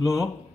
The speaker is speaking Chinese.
Lo